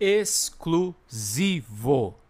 exclusivo.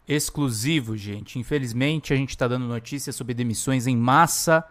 Exclusivo, gente. Infelizmente, a gente está dando notícias sobre demissões em massa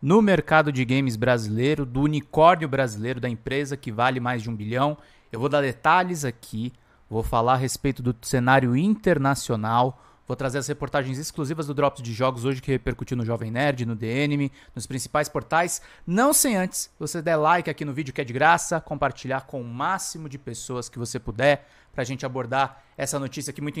no mercado de games brasileiro, do unicórnio brasileiro, da empresa que vale mais de um bilhão. Eu vou dar detalhes aqui, vou falar a respeito do cenário internacional Vou trazer as reportagens exclusivas do Drops de Jogos hoje que repercutiu no Jovem Nerd, no DNM, nos principais portais. Não sem antes você der like aqui no vídeo que é de graça, compartilhar com o máximo de pessoas que você puder para a gente abordar essa notícia aqui muito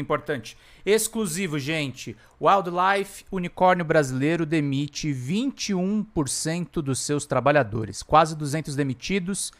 importante. Exclusivo, gente. Wildlife, unicórnio brasileiro, demite 21% dos seus trabalhadores. Quase 200 demitidos.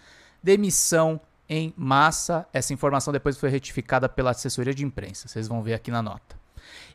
Demissão em massa. Essa informação depois foi retificada pela assessoria de imprensa. Vocês vão ver aqui na nota.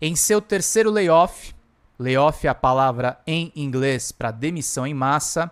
Em seu terceiro layoff, layoff é a palavra em inglês para demissão em massa,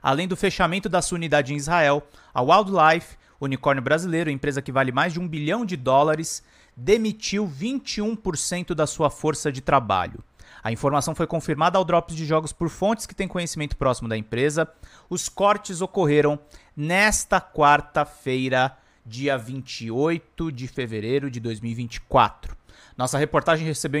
além do fechamento da sua unidade em Israel, a Wildlife, unicórnio brasileiro, empresa que vale mais de um bilhão de dólares, demitiu 21% da sua força de trabalho. A informação foi confirmada ao Drops de Jogos por fontes que têm conhecimento próximo da empresa. Os cortes ocorreram nesta quarta-feira, dia 28 de fevereiro de 2024. Nossa reportagem recebeu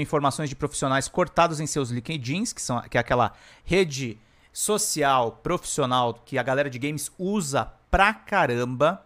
informações de profissionais cortados em seus LinkedIns, que, são, que é aquela rede social profissional que a galera de games usa pra caramba.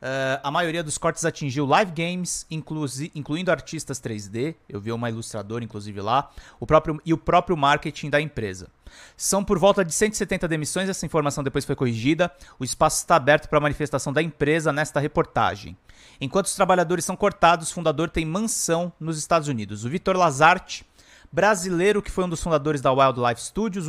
Uh, a maioria dos cortes atingiu live games, incluindo artistas 3D. Eu vi uma ilustradora, inclusive, lá. O próprio, e o próprio marketing da empresa. São por volta de 170 demissões. Essa informação depois foi corrigida. O espaço está aberto para manifestação da empresa nesta reportagem. Enquanto os trabalhadores são cortados, o fundador tem mansão nos Estados Unidos. O Vitor Lazarte brasileiro que foi um dos fundadores da Wildlife Studios,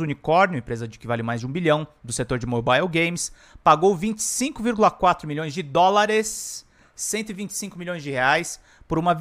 unicórnio, empresa de que vale mais de um bilhão do setor de mobile games, pagou 25,4 milhões de dólares, 125 milhões de reais, por uma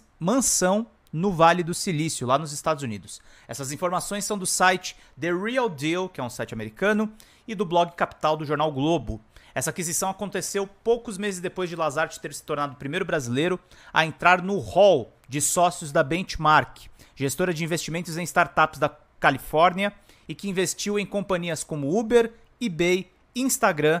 mansão no Vale do Silício, lá nos Estados Unidos. Essas informações são do site The Real Deal, que é um site americano, e do blog Capital do jornal Globo. Essa aquisição aconteceu poucos meses depois de Lazarte ter se tornado o primeiro brasileiro a entrar no hall de sócios da Benchmark, gestora de investimentos em startups da Califórnia e que investiu em companhias como Uber, eBay Instagram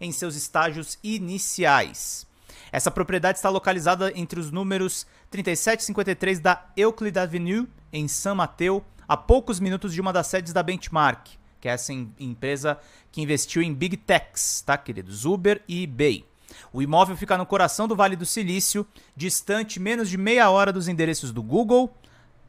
em seus estágios iniciais. Essa propriedade está localizada entre os números 37 e 53 da Euclid Avenue, em San Mateo, a poucos minutos de uma das sedes da Benchmark, que é essa empresa que investiu em Big Techs, tá, queridos? Uber e eBay. O imóvel fica no coração do Vale do Silício, distante menos de meia hora dos endereços do Google,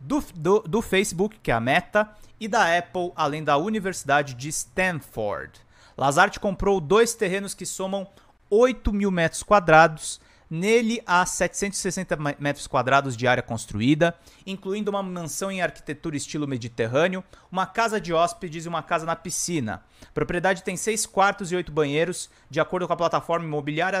do, do, do Facebook, que é a Meta, e da Apple, além da Universidade de Stanford. Lazarte comprou dois terrenos que somam 8 mil metros quadrados. Nele há 760 metros quadrados de área construída, incluindo uma mansão em arquitetura estilo mediterrâneo, uma casa de hóspedes e uma casa na piscina. A propriedade tem seis quartos e oito banheiros, de acordo com a plataforma imobiliária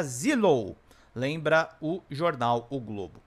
Zillow, lembra o jornal O Globo.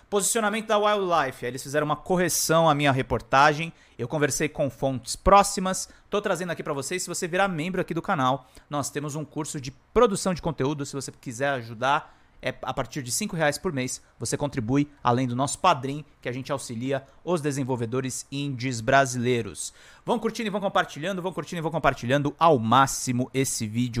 Posicionamento da Wildlife. Eles fizeram uma correção à minha reportagem. Eu conversei com fontes próximas. Estou trazendo aqui para vocês. Se você virar membro aqui do canal, nós temos um curso de produção de conteúdo. Se você quiser ajudar, é a partir de R$ reais por mês. Você contribui, além do nosso padrinho, que a gente auxilia os desenvolvedores indies brasileiros. Vão curtindo e vão compartilhando, vão curtindo e vão compartilhando ao máximo esse vídeo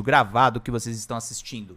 gravado que vocês estão assistindo.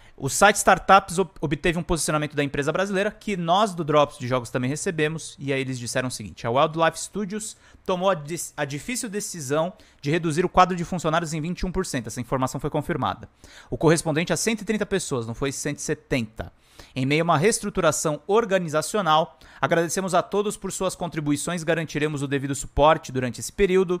O site Startups obteve um posicionamento da empresa brasileira que nós do Drops de Jogos também recebemos, e aí eles disseram o seguinte: a Wildlife Studios tomou a, a, difícil decisão de reduzir o quadro de funcionários em 21%. Essa informação foi confirmada. O correspondente a 130 pessoas, não foi 170. Em meio a uma reestruturação organizacional, agradecemos a todos por suas contribuições, garantiremos o devido suporte durante esse período.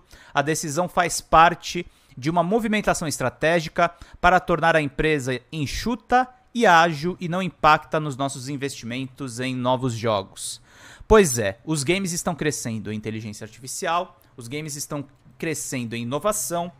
A decisão faz parte de uma movimentação estratégica para tornar a empresa enxuta e ágil e não impacta nos nossos investimentos em novos jogos. Pois é, os games estão crescendo em inteligência artificial, os games estão crescendo em inovação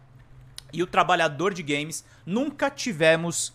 e o trabalhador de games nunca tivemos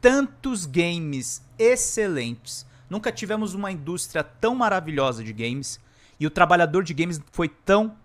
tantos games excelentes, nunca tivemos uma indústria tão maravilhosa de games e o trabalhador de games foi tão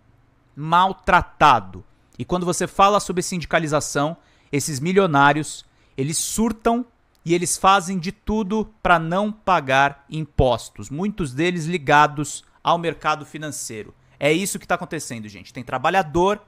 maltratado. E quando você fala sobre sindicalização, esses milionários, eles surtam e eles fazem de tudo para não pagar impostos, muitos deles ligados ao mercado financeiro. É isso que está acontecendo, gente. Tem trabalhador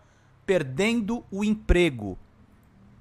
perdendo o emprego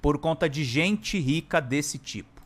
por conta de gente rica desse tipo.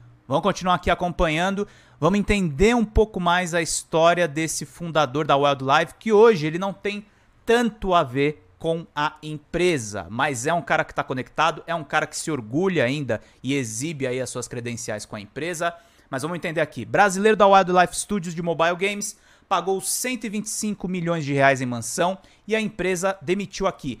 Vamos continuar aqui acompanhando. Vamos entender um pouco mais a história desse fundador da Wildlife, que hoje ele não tem tanto a ver com a empresa, mas é um cara que está conectado, é um cara que se orgulha ainda e exibe aí as suas credenciais com a empresa. Mas vamos entender aqui. Brasileiro da Wildlife Studios de Mobile Games pagou 125 milhões de reais em mansão e a empresa demitiu aqui.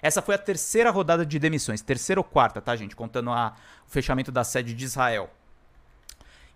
Essa foi a terceira rodada de demissões, terceira ou quarta, tá, gente? Contando a, o fechamento da sede de Israel.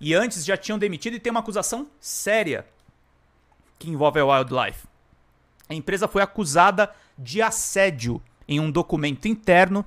E antes já tinham demitido e tem uma acusação séria que envolve a Wildlife. A empresa foi acusada de assédio em um documento interno,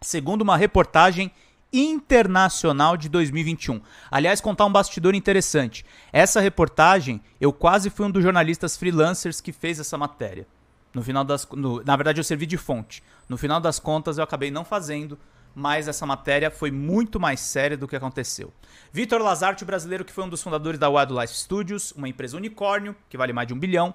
segundo uma reportagem internacional de 2021. Aliás, contar um bastidor interessante. Essa reportagem, eu quase fui um dos jornalistas freelancers que fez essa matéria. No final das, no, na verdade, eu servi de fonte. No final das contas, eu acabei não fazendo, mas essa matéria foi muito mais séria do que aconteceu. Vitor Lazarte, brasileiro que foi um dos fundadores da Wildlife Studios, uma empresa unicórnio, que vale mais de um bilhão,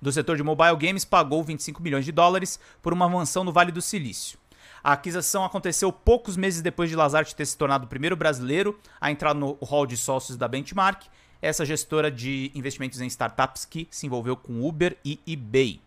do setor de mobile games, pagou 25 milhões de dólares por uma mansão no Vale do Silício. A aquisição aconteceu poucos meses depois de Lazarte ter se tornado o primeiro brasileiro a entrar no hall de sócios da Benchmark, essa gestora de investimentos em startups que se envolveu com Uber e eBay.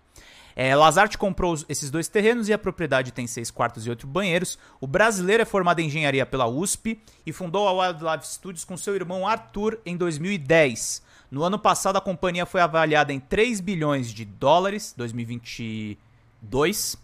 É, Lazarte comprou esses dois terrenos e a propriedade tem seis quartos e oito banheiros. O brasileiro é formado em engenharia pela USP e fundou a Wildlife Studios com seu irmão Arthur em 2010. No ano passado, a companhia foi avaliada em 3 bilhões de dólares, 2022,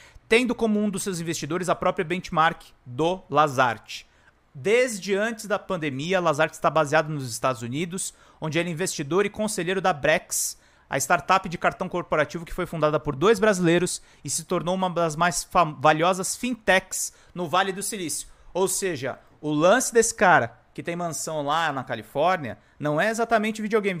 tendo como um dos seus investidores a própria benchmark do Lazarte. Desde antes da pandemia, Lazarte está baseado nos Estados Unidos, onde ele é investidor e conselheiro da Brex, a startup de cartão corporativo que foi fundada por dois brasileiros e se tornou uma das mais valiosas fintechs no Vale do Silício. Ou seja, o lance desse cara que tem mansão lá na Califórnia não é exatamente videogame.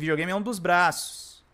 Videogame é um dos braços.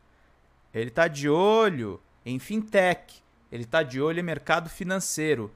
Ele está de olho em fintech. Ele está de olho em mercado financeiro.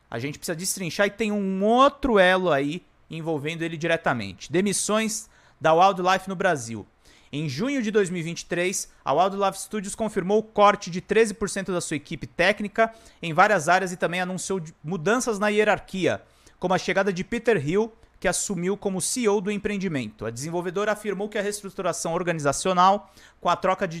A gente precisa destrinchar e tem um outro elo aí envolvendo ele diretamente. Demissões da Wildlife no Brasil. Em junho de 2023, a Wildlife Studios confirmou o corte de 13% da sua equipe técnica em várias áreas e também anunciou mudanças na hierarquia, como a chegada de Peter Hill que assumiu como CEO do empreendimento. A desenvolvedora afirmou que a reestruturação organizacional, com a troca de,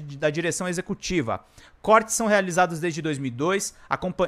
da direção executiva, cortes são realizados desde 2002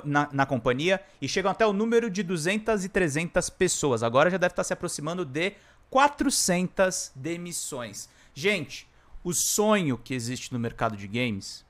na, na, companhia e chegam até o número de 200 e 300 pessoas. Agora já deve estar se aproximando de 400 demissões. Gente, o sonho que existe no mercado de games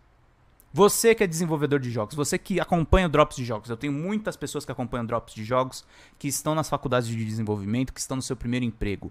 você que é desenvolvedor de jogos, você que acompanha drops de jogos, eu tenho muitas pessoas que acompanham drops de jogos, que estão nas faculdades de desenvolvimento, que estão no seu primeiro emprego.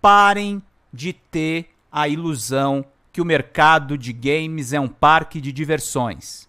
Parem de ter a ilusão que o mercado de games é um parque de diversões.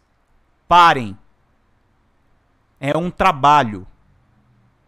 Parem. É um trabalho.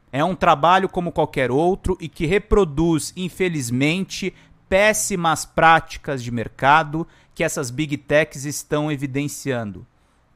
É um trabalho como qualquer outro e que reproduz, infelizmente, péssimas práticas de mercado que essas big techs estão evidenciando.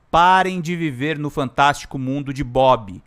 Parem de viver no fantástico mundo de Bob.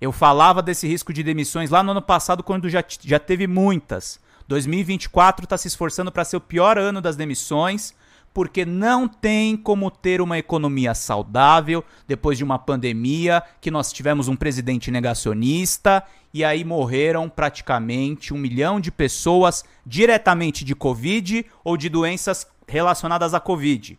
Eu falava desse risco de demissões lá no ano passado, quando já, já teve muitas. 2024 está se esforçando para ser o pior ano das demissões, porque não tem como ter uma economia saudável depois de uma pandemia, que nós tivemos um presidente negacionista e aí morreram praticamente um milhão de pessoas diretamente de Covid ou de doenças relacionadas à Covid.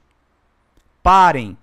Parem.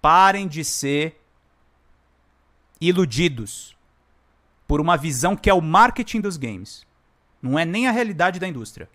Parem de ser iludidos por uma visão que é o marketing dos games. Não é nem a realidade da indústria.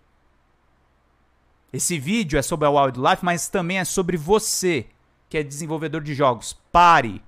Esse vídeo é sobre a Wildlife, mas também é sobre você, que é desenvolvedor de jogos. Pare.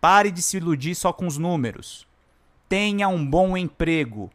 Pare de se iludir só com os números. Tenha um bom emprego.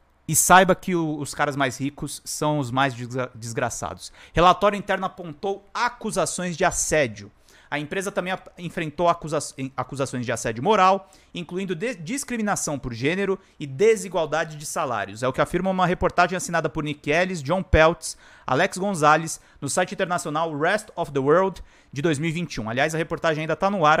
E saiba que o, os caras mais ricos são os mais desgra desgraçados. Relatório interno apontou acusações de assédio. A empresa também enfrentou acusa acusações de assédio moral, incluindo discriminação por gênero e desigualdade de salários. É o que afirma uma reportagem assinada por Nick Ellis, John Peltz, Alex Gonzalez, no site internacional Rest of the World de 2021. Aliás, a reportagem ainda está no ar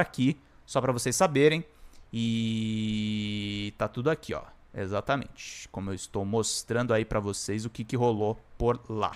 aqui, só para vocês saberem. E tá tudo aqui, ó. Exatamente. Como eu estou mostrando aí para vocês o que, que rolou por lá.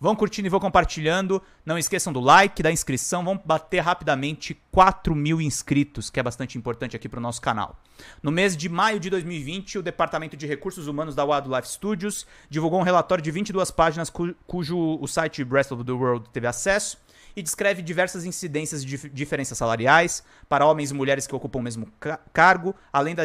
Vão curtindo e vão compartilhando. Não esqueçam do like, da inscrição. Vamos bater rapidamente 4 mil inscritos, que é bastante importante aqui para o nosso canal. No mês de maio de 2020, o Departamento de Recursos Humanos da Wildlife Studios divulgou um relatório de 22 páginas cu cujo o site Rest of the World teve acesso e descreve diversas incidências de diferenças salariais para homens e mulheres que ocupam o mesmo ca cargo, além da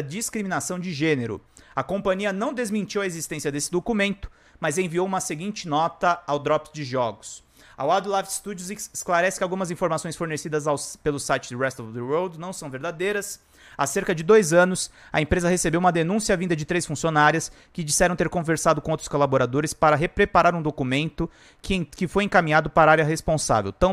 discriminação de gênero. A companhia não desmentiu a existência desse documento, mas enviou uma seguinte nota ao Drops de Jogos. A Wildlife Studios esclarece que algumas informações fornecidas aos, pelo site Rest of the World não são verdadeiras Há cerca de dois anos, a empresa recebeu uma denúncia vinda de três funcionárias que disseram ter conversado com outros colaboradores para repreparar um documento que, que foi encaminhado para a área responsável. Tão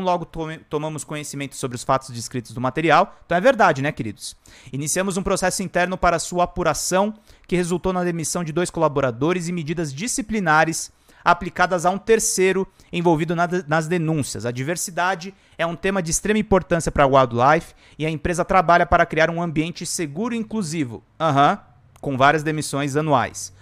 logo to tomamos conhecimento sobre os fatos descritos do material, então é verdade, né, queridos? Iniciamos um processo interno para sua apuração, que resultou na demissão de dois colaboradores e medidas disciplinares aplicadas a um terceiro envolvido na, nas denúncias. A diversidade é um tema de extrema importância para a Wildlife e a empresa trabalha para criar um ambiente seguro e inclusivo. Uhum, com várias demissões anuais.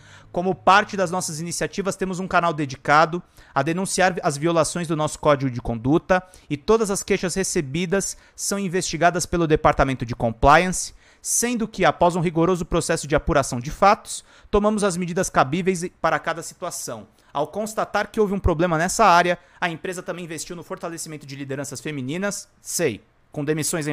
Como parte das nossas iniciativas, temos um canal dedicado a denunciar as violações do nosso código de conduta e todas as queixas recebidas são investigadas pelo Departamento de Compliance, sendo que, após um rigoroso processo de apuração de fatos, tomamos as medidas cabíveis para cada situação. Ao constatar que houve um problema nessa área, a empresa também investiu no fortalecimento de lideranças femininas, sei, com demissões em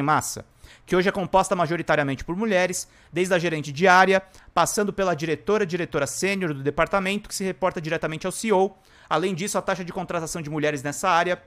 massa, que hoje é composta majoritariamente por mulheres, desde a gerente de área, passando pela diretora, diretora sênior do departamento, que se reporta diretamente ao CEO. Além disso, a taxa de contratação de mulheres nessa área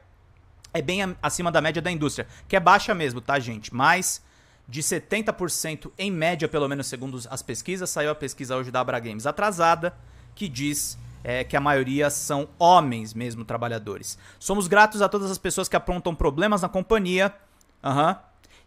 é bem acima da média da indústria, que é baixa mesmo, tá, gente? Mas de 70% em média, pelo menos segundo as pesquisas. Saiu a pesquisa hoje da Abra Games atrasada, que diz é, que a maioria são homens mesmo trabalhadores. Somos gratos a todas as pessoas que aprontam problemas na companhia. Uhum.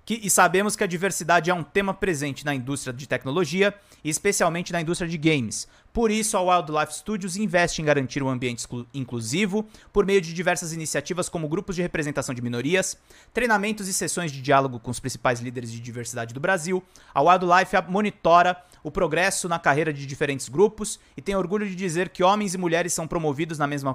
Que, e sabemos que a diversidade é um tema presente na indústria de tecnologia e especialmente na indústria de games. Por isso, a Wildlife Studios investe em garantir um ambiente inclusivo por meio de diversas iniciativas como grupos de representação de minorias, treinamentos e sessões de diálogo com os principais líderes de diversidade do Brasil. A Wildlife monitora o progresso na carreira de diferentes grupos e tem orgulho de dizer que homens e mulheres são promovidos na mesma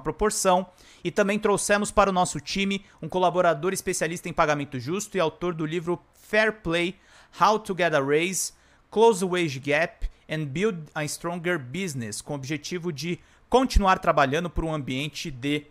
proporção. E também trouxemos para o nosso time um colaborador especialista em pagamento justo e autor do livro Fair Play: How to Get a Raise, Close the Wage Gap and Build a Stronger Business, com o objetivo de continuar trabalhando por um ambiente de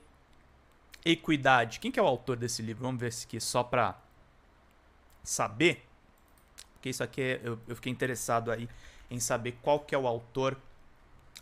equidade. Quem que é o autor desse livro? Vamos ver aqui só para saber, porque isso aqui é, eu, eu, fiquei interessado aí em saber qual que é o autor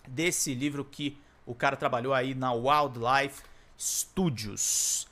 desse livro que o cara trabalhou aí na Wildlife Studios.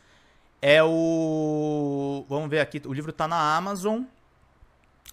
É o. Vamos ver aqui. O livro tá na Amazon.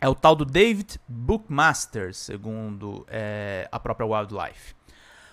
É o tal do David Bookmaster, segundo é, a própria Wildlife.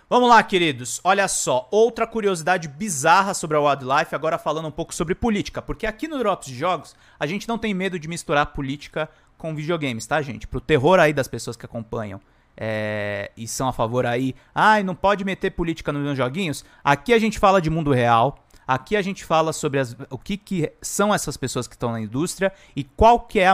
Vamos lá, queridos. Olha só, outra curiosidade bizarra sobre a Wildlife, agora falando um pouco sobre política, porque aqui no Drops de Jogos a gente não tem medo de misturar política com videogames, tá, gente? Pro terror aí das pessoas que acompanham é, e são a favor aí, ai, ah, não pode meter política nos meus joguinhos. Aqui a gente fala de mundo real, Aqui a gente fala sobre as, o que, que são essas pessoas que estão na indústria e qual que é a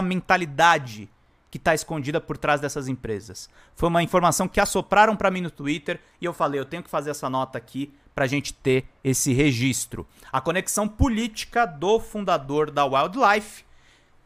mentalidade que está escondida por trás dessas empresas. Foi uma informação que assopraram para mim no Twitter e eu falei, eu tenho que fazer essa nota aqui para a gente ter esse registro. A conexão política do fundador da Wildlife,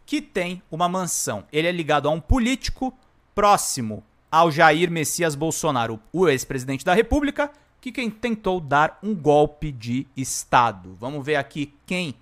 que tem uma mansão. Ele é ligado a um político próximo ao Jair Messias Bolsonaro, o ex-presidente da República, que quem tentou dar um golpe de Estado. Vamos ver aqui quem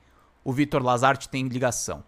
o Vitor Lazarte tem ligação.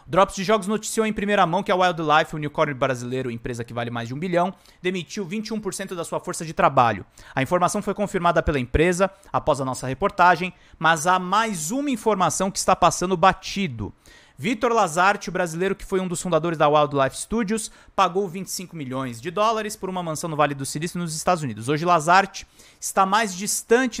Drops de Jogos noticiou em primeira mão que a Wildlife, o unicórnio brasileiro, empresa que vale mais de um bilhão, demitiu 21% da sua força de trabalho. A informação foi confirmada pela empresa após a nossa reportagem, mas há mais uma informação que está passando batido. Vitor Lazarte, o brasileiro que foi um dos fundadores da Wildlife Studios, pagou 25 milhões de dólares por uma mansão no Vale do Silício nos Estados Unidos. Hoje Lazarte está mais distante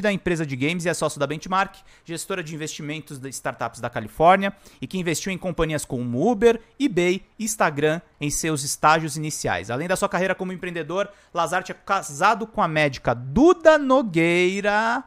da empresa de games e é sócio da Benchmark, gestora de investimentos de startups da Califórnia e que investiu em companhias como Uber, eBay e Instagram em seus estágios iniciais. Além da sua carreira como empreendedor, Lazarte é casado com a médica Duda Nogueira.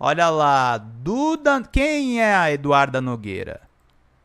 Olha lá, Duda. Quem é a Eduarda Nogueira?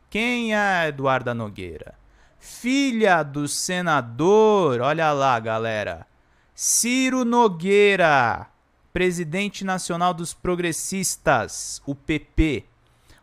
Quem é Eduarda Nogueira? Filha do senador, olha lá, galera. Ciro Nogueira, presidente nacional dos progressistas, o PP,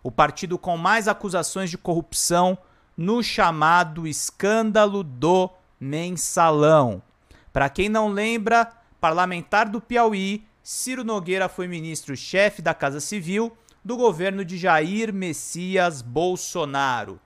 o partido com mais acusações de corrupção no chamado escândalo do mensalão. Para quem não lembra, parlamentar do Piauí, Ciro Nogueira foi ministro-chefe da Casa Civil do governo de Jair Messias Bolsonaro.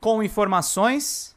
Com informações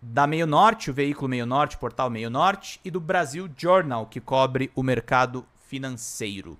da Meio Norte, o veículo Meio Norte, portal Meio Norte, e do Brasil Journal, que cobre o mercado financeiro.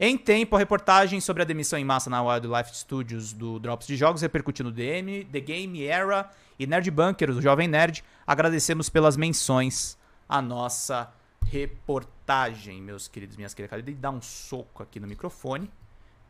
Em tempo, a reportagem sobre a demissão em massa na Wildlife Studios do Drops de Jogos repercutiu no DM, The Game Era e Nerd Bunker, do Jovem Nerd. Agradecemos pelas menções à nossa reportagem, meus queridos, minhas queridas. Acabei de dar um soco aqui no microfone,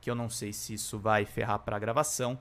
que eu não sei se isso vai ferrar para a gravação.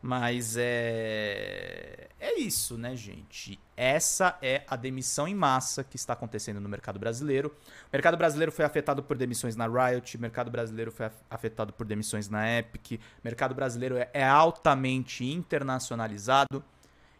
Mas é. É isso, né, gente? Essa é a demissão em massa que está acontecendo no mercado brasileiro. O mercado brasileiro foi afetado por demissões na Riot, o mercado brasileiro foi afetado por demissões na Epic, o mercado brasileiro é, é altamente internacionalizado.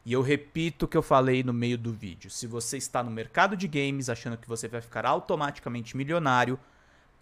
E eu repito o que eu falei no meio do vídeo. Se você está no mercado de games achando que você vai ficar automaticamente milionário,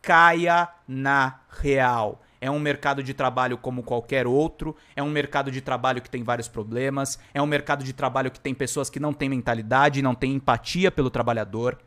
caia na real. É um mercado de trabalho como qualquer outro, é um mercado de trabalho que tem vários problemas, é um mercado de trabalho que tem pessoas que não têm mentalidade, não têm empatia pelo trabalhador.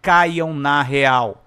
Caiam na real.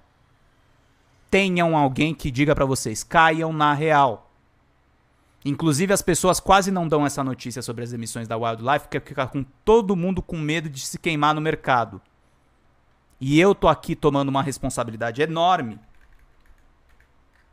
Tenham alguém que diga para vocês, caiam na real. Inclusive as pessoas quase não dão essa notícia sobre as emissões da Wildlife porque fica com todo mundo com medo de se queimar no mercado. E eu tô aqui tomando uma responsabilidade enorme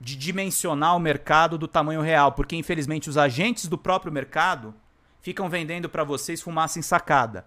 de dimensionar o mercado do tamanho real, porque infelizmente os agentes do próprio mercado ficam vendendo para vocês fumaça ensacada.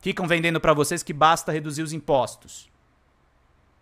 Ficam vendendo para vocês que basta reduzir os impostos.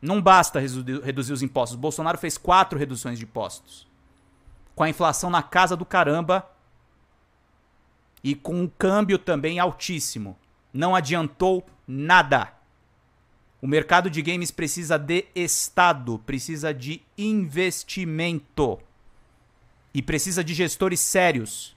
Não basta reduzir os impostos. Bolsonaro fez quatro reduções de impostos. Com a inflação na casa do caramba e com o câmbio também altíssimo. Não adiantou nada. O mercado de games precisa de Estado, precisa de investimento. E precisa de gestores sérios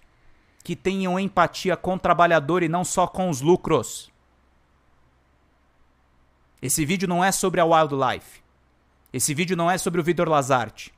que tenham empatia com o trabalhador e não só com os lucros. Esse vídeo não é sobre a Wildlife. Esse vídeo não é sobre o Vitor Lazarte,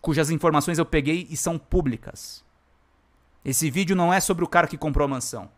cujas informações eu peguei e são públicas. Esse vídeo não é sobre o cara que comprou a mansão.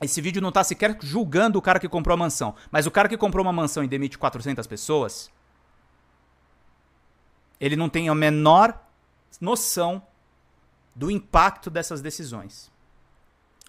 Esse vídeo não está sequer julgando o cara que comprou a mansão. Mas o cara que comprou uma mansão e demite 400 pessoas, ele não tem a menor noção do impacto dessas decisões.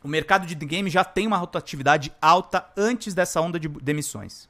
O mercado de game já tem uma rotatividade alta antes dessa onda de demissões.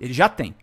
Ele já tem.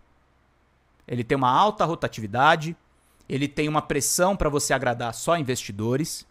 Ele tem uma alta rotatividade, ele tem uma pressão para você agradar só investidores.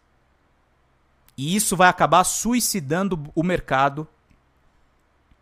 E isso vai acabar suicidando o mercado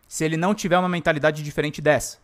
se ele não tiver uma mentalidade diferente dessa.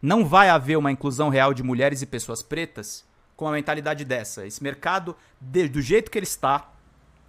Não vai haver uma inclusão real de mulheres e pessoas pretas com uma mentalidade dessa. Esse mercado, do jeito que ele está,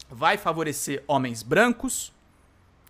vai favorecer homens brancos.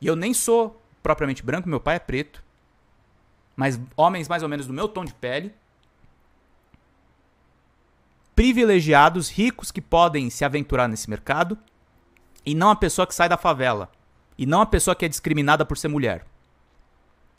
E eu nem sou propriamente branco, meu pai é preto. Mas homens mais ou menos do meu tom de pele. Privilegiados, ricos que podem se aventurar nesse mercado e não a pessoa que sai da favela. E não a pessoa que é discriminada por ser mulher.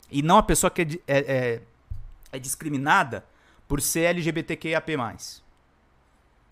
E não a pessoa que é, é, é, é discriminada por ser LGBTQIAP+.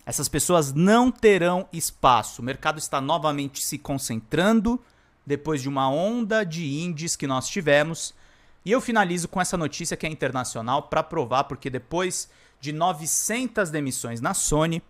Essas pessoas não terão espaço. O mercado está novamente se concentrando depois de uma onda de indies que nós tivemos. E eu finalizo com essa notícia que é internacional para provar, porque depois de 900 demissões na Sony,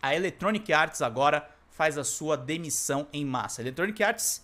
a Electronic Arts agora faz a sua demissão em massa. Electronic Arts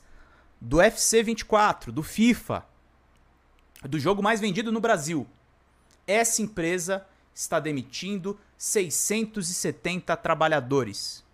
do FC 24, do FIFA, do jogo mais vendido no Brasil. Essa empresa está demitindo 670 trabalhadores.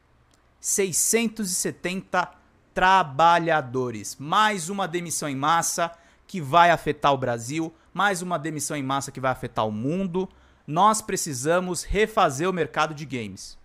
670 trabalhadores. Mais uma demissão em massa que vai afetar o Brasil, mais uma demissão em massa que vai afetar o mundo. Nós precisamos refazer o mercado de games.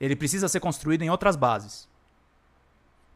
Ele precisa ser construído em outras bases.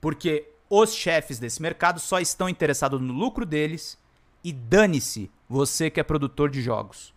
Porque os chefes desse mercado só estão interessados no lucro deles e dane-se você que é produtor de jogos.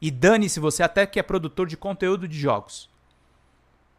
E dane-se você até que é produtor de conteúdo de jogos.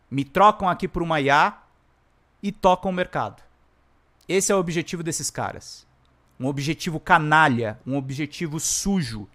Me trocam aqui por uma IA e tocam o mercado. Esse é o objetivo desses caras. um objetivo canalha, um objetivo sujo,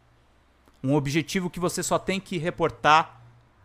um objetivo que você só tem que reportar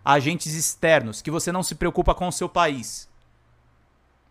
agentes externos, que você não se preocupa com o seu país,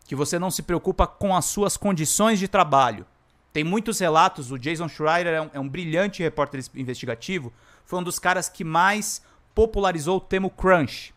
que você não se preocupa com as suas condições de trabalho. Tem muitos relatos, o Jason Schreier é um, é um brilhante repórter investigativo, foi um dos caras que mais popularizou o termo crunch.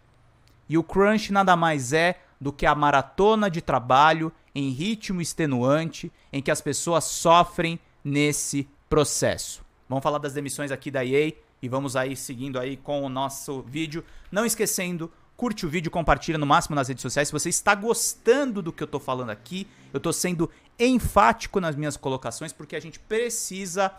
E o crunch nada mais é do que a maratona de trabalho em ritmo extenuante em que as pessoas sofrem nesse processo. Vamos falar das demissões aqui da EA e vamos aí seguindo aí com o nosso vídeo. Não esquecendo, curte o vídeo, compartilha no máximo nas redes sociais. Se você está gostando do que eu estou falando aqui, eu estou sendo enfático nas minhas colocações porque a gente precisa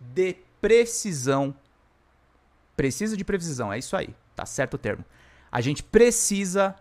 de precisão. Precisa de previsão, é isso aí, tá certo o termo. A gente precisa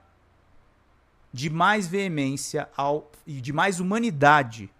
de mais veemência ao, e de mais humanidade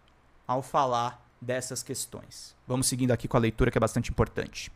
ao falar dessas questões. Vamos seguindo aqui com a leitura que é bastante importante.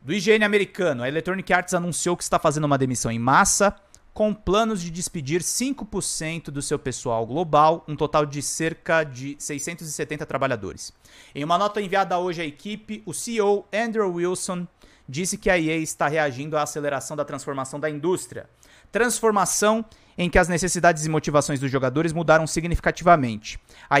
Do IGN americano, a Electronic Arts anunciou que está fazendo uma demissão em massa, com planos de despedir 5% do seu pessoal global, um total de cerca de 670 trabalhadores. Em uma nota enviada hoje à equipe, o CEO Andrew Wilson disse que a EA está reagindo à aceleração da transformação da indústria. Transformação em que as necessidades e motivações dos jogadores mudaram significativamente. A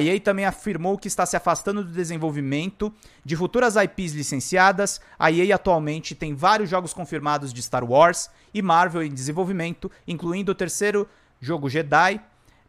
EA também afirmou que está se afastando do desenvolvimento de futuras IPs licenciadas. A EA atualmente tem vários jogos confirmados de Star Wars e Marvel em desenvolvimento, incluindo o terceiro jogo Jedi,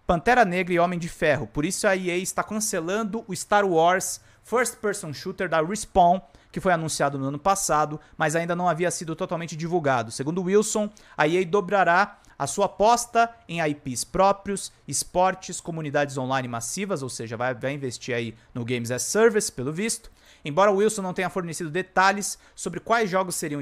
Pantera Negra e Homem de Ferro. Por isso a EA está cancelando o Star Wars First Person Shooter da Respawn, que foi anunciado no ano passado, mas ainda não havia sido totalmente divulgado. Segundo Wilson, a EA dobrará a sua aposta em IPs próprios, esportes, comunidades online massivas, ou seja, vai, vai investir aí no Games as Service, pelo visto. Embora Wilson não tenha fornecido detalhes sobre quais jogos seriam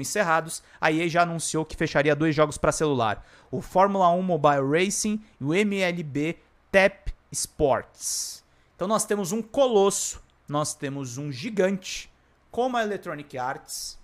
encerrados, a EA já anunciou que fecharia dois jogos para celular: o Fórmula 1 Mobile Racing e o MLB Tap Sports. Então nós temos um colosso, nós temos um gigante, como a Electronic Arts,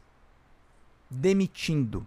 demitindo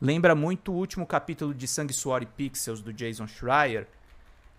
Lembra muito o último capítulo de Sangue, Suor e Pixels do Jason Schreier,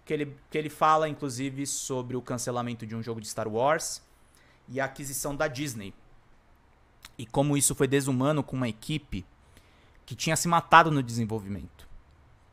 que ele, que ele fala inclusive sobre o cancelamento de um jogo de Star Wars e a aquisição da Disney. E como isso foi desumano com uma equipe que tinha se matado no desenvolvimento.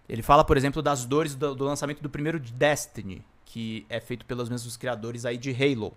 Ele fala, por exemplo, das dores do, do lançamento do primeiro Destiny, que é feito pelos mesmos criadores aí de Halo.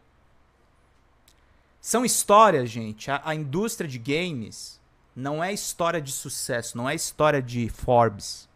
São histórias, gente. A, a indústria de games não é história de sucesso, não é história de Forbes,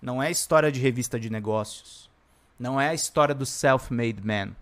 não é história de revista de negócios, não é a história do self-made man.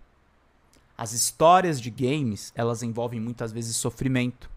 As histórias de games, elas envolvem muitas vezes sofrimento.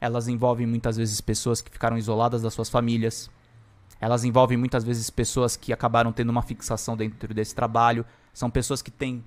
Elas envolvem muitas vezes pessoas que ficaram isoladas das suas famílias. Elas envolvem muitas vezes pessoas que acabaram tendo uma fixação dentro desse trabalho. São pessoas que têm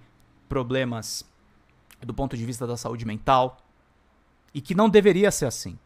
problemas do ponto de vista da saúde mental. E que não deveria ser assim.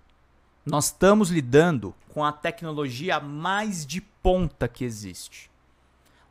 Nós estamos lidando com a tecnologia mais de ponta que existe.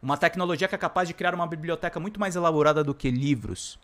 Uma tecnologia que é capaz de criar uma biblioteca muito mais elaborada do que livros.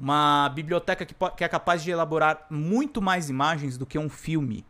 Uma biblioteca que, que é capaz de elaborar muito mais imagens do que um filme.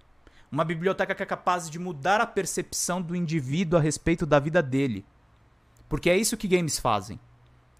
Uma biblioteca que é capaz de mudar a percepção do indivíduo a respeito da vida dele. Porque é isso que games fazem.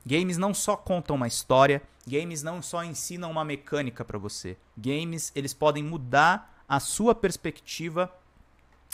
Games não só contam uma história, games não só ensinam uma mecânica para você. Games, eles podem mudar a sua perspectiva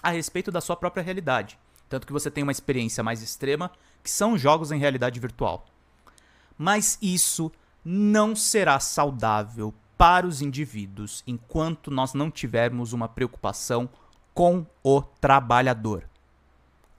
a respeito da sua própria realidade. Tanto que você tem uma experiência mais extrema, que são jogos em realidade virtual. Mas isso não será saudável para os indivíduos enquanto nós não tivermos uma preocupação com o trabalhador,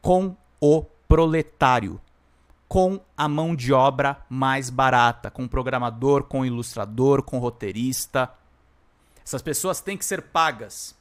com o proletário, com a mão de obra mais barata, com o programador, com o ilustrador, com o roteirista, essas pessoas têm que ser pagas.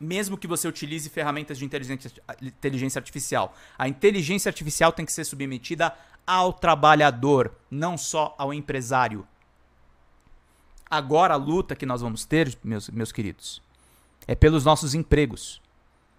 Mesmo que você utilize ferramentas de inteligência artificial. A inteligência artificial tem que ser submetida ao trabalhador, não só ao empresário. Agora a luta que nós vamos ter, meus, meus queridos, é pelos nossos empregos.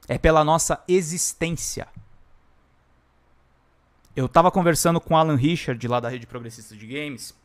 É pela nossa existência. Eu estava conversando com Alan Richard, lá da Rede Progressista de Games.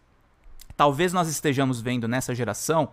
Talvez nós estejamos vendo nessa geração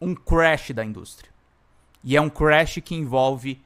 um crash da indústria. E é um crash que envolve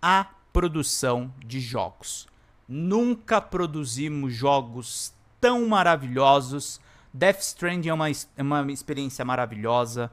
a produção de jogos. Nunca produzimos jogos tão maravilhosos, Death Stranding é uma, é uma experiência maravilhosa.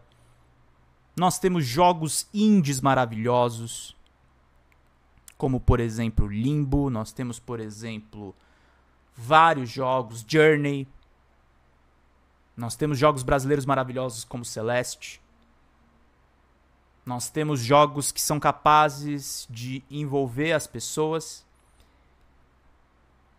Nós temos jogos indies maravilhosos, como por exemplo Limbo. Nós temos, por exemplo, vários jogos, Journey. Nós temos jogos brasileiros maravilhosos como Celeste. Nós temos jogos que são capazes de envolver as pessoas.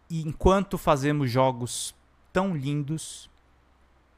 E enquanto fazemos jogos tão lindos,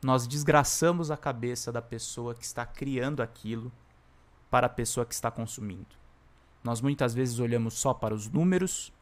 nós desgraçamos a cabeça da pessoa que está criando aquilo para a pessoa que está consumindo. Nós muitas vezes olhamos só para os números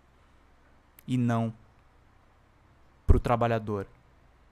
e não para o trabalhador,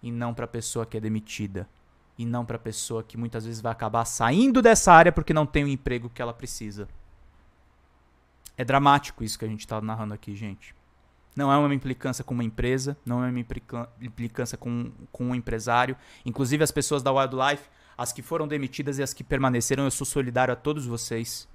e não para a pessoa que é demitida, e não para a pessoa que muitas vezes vai acabar saindo dessa área porque não tem o emprego que ela precisa. É dramático isso que a gente está narrando aqui, gente. Não é uma implicância com uma empresa, não é uma implicância com, com um empresário. Inclusive as pessoas da Wildlife, as que foram demitidas e as que permaneceram, eu sou solidário a todos vocês.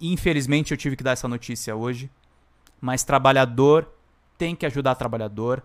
Infelizmente eu tive que dar essa notícia hoje, mas trabalhador tem que ajudar trabalhador.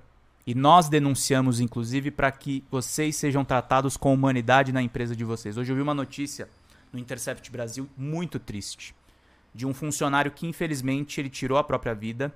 E nós denunciamos, inclusive, para que vocês sejam tratados com humanidade na empresa de vocês. Hoje eu vi uma notícia no Intercept Brasil muito triste de um funcionário que, infelizmente, ele tirou a própria vida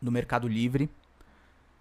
no Mercado Livre.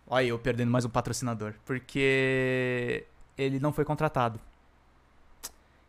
Olha, eu perdendo mais um patrocinador. Porque ele não foi contratado.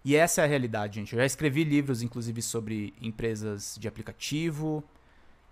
E essa é a realidade, gente. Eu já escrevi livros, inclusive, sobre empresas de aplicativo.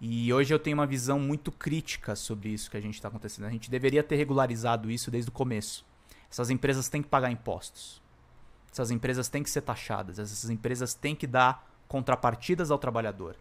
E hoje eu tenho uma visão muito crítica sobre isso que a gente está acontecendo. A gente deveria ter regularizado isso desde o começo. Essas empresas têm que pagar impostos. Essas empresas têm que ser taxadas. Essas empresas têm que dar contrapartidas ao trabalhador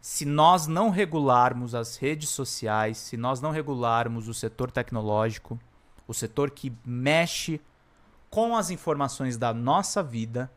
se nós não regularmos as redes sociais, se nós não regularmos o setor tecnológico, o setor que mexe com as informações da nossa vida,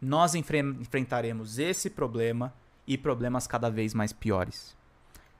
nós enfre enfrentaremos esse problema e problemas cada vez mais piores.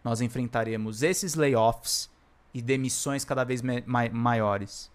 Nós enfrentaremos esses layoffs e demissões cada vez ma maiores.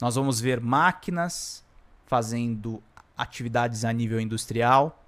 Nós vamos ver máquinas fazendo atividades a nível industrial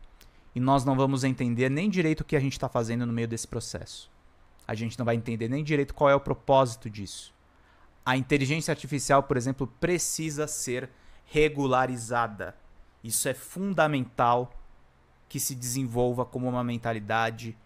e nós não vamos entender nem direito o que a gente está fazendo no meio desse processo. A gente não vai entender nem direito qual é o propósito disso. A inteligência artificial, por exemplo, precisa ser regularizada. Isso é fundamental que se desenvolva como uma mentalidade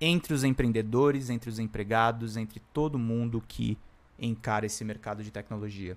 entre os empreendedores, entre os empregados, entre todo mundo que encara esse mercado de tecnologia.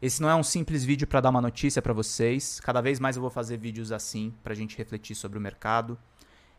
Esse não é um simples vídeo para dar uma notícia para vocês. Cada vez mais eu vou fazer vídeos assim para a gente refletir sobre o mercado.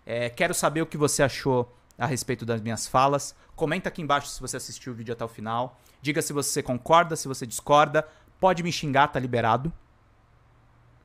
É, quero saber o que você achou a respeito das minhas falas. Comenta aqui embaixo se você assistiu o vídeo até o final. Diga se você concorda, se você discorda. Pode me xingar, tá liberado.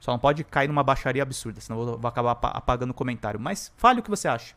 Só não pode cair numa baixaria absurda, senão eu vou acabar apagando o comentário. Mas fale o que você acha.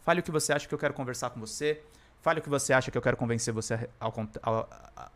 Fale o que você acha que eu quero conversar com você. Fale o que você acha que eu quero convencer você ao, ao,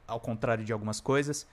ao contrário de algumas coisas.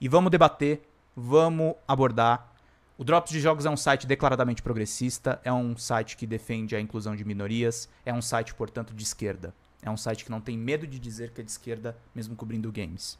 E vamos debater, vamos abordar. O Drops de Jogos é um site declaradamente progressista, é um site que defende a inclusão de minorias, é um site, portanto, de esquerda. É um site que não tem medo de dizer que é de esquerda, mesmo cobrindo games.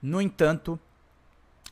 No entanto,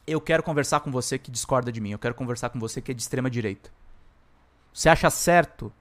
eu quero conversar com você que discorda de mim, eu quero conversar com você que é de extrema direita. Você acha certo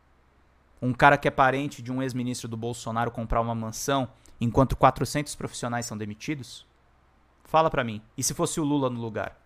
um cara que é parente de um ex-ministro do Bolsonaro comprar uma mansão enquanto 400 profissionais são demitidos? Fala para mim. E se fosse o Lula no lugar?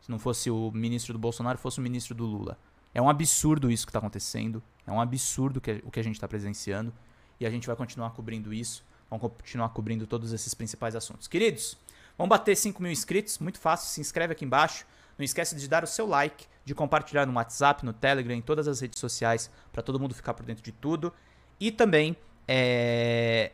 Se não fosse o ministro do Bolsonaro, fosse o ministro do Lula. É um absurdo isso que está acontecendo. É um absurdo o que a gente está presenciando. E a gente vai continuar cobrindo isso. Vamos continuar cobrindo todos esses principais assuntos. Queridos, vamos bater 5 mil inscritos. Muito fácil. Se inscreve aqui embaixo. Não esquece de dar o seu like, de compartilhar no WhatsApp, no Telegram, em todas as redes sociais, para todo mundo ficar por dentro de tudo. E também é,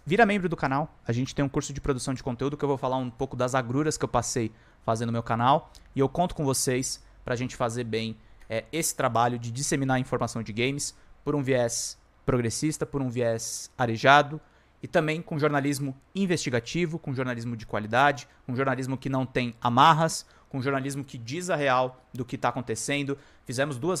Vira membro do canal. A gente tem um curso de produção de conteúdo que eu vou falar um pouco das agruras que eu passei fazendo meu canal. E eu conto com vocês para a gente fazer bem é, esse trabalho de disseminar informação de games por um viés progressista, por um viés arejado e também com jornalismo investigativo, com jornalismo de qualidade, com jornalismo que não tem amarras, com jornalismo que diz a real do que está acontecendo. Fizemos duas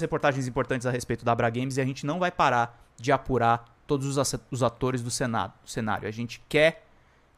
reportagens importantes a respeito da Abra Games e a gente não vai parar de apurar todos os atores do Senado, cenário. A gente quer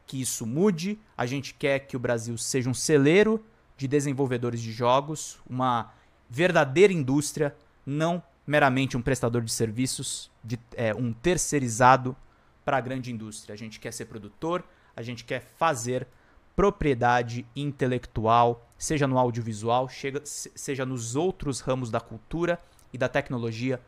que isso mude, a gente quer que o Brasil seja um celeiro de desenvolvedores de jogos, uma verdadeira indústria, não meramente um prestador de serviços, de, é, um terceirizado para a grande indústria. A gente quer ser produtor, a gente quer fazer propriedade intelectual, seja no audiovisual, seja nos outros ramos da cultura e da tecnologia,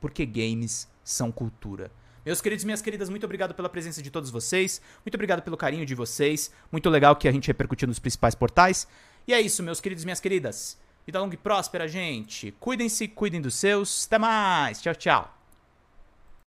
porque games são cultura. Meus queridos e minhas queridas, muito obrigado pela presença de todos vocês, muito obrigado pelo carinho de vocês, muito legal que a gente repercutiu nos principais portais. E é isso, meus queridos e minhas queridas. Vida longa e próspera, gente. Cuidem-se, cuidem dos seus. Até mais. Tchau, tchau.